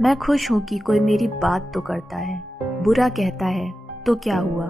मैं खुश हूँ कि कोई मेरी बात तो करता है, बुरा कहता है तो क्या हुआ?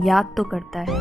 याद तो करता है।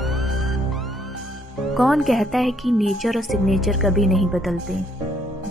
कौन कहता है कि नेचर और सिग्नेचर कभी नहीं बदलते?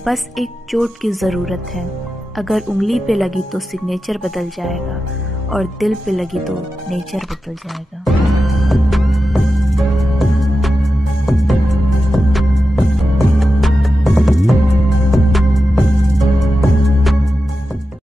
बस एक चोट की ज़रूरत है। अगर उंगली पे लगी तो सिग्नेचर बदल जाएगा और दिल पे लगी तो नेचर बदल जाएगा।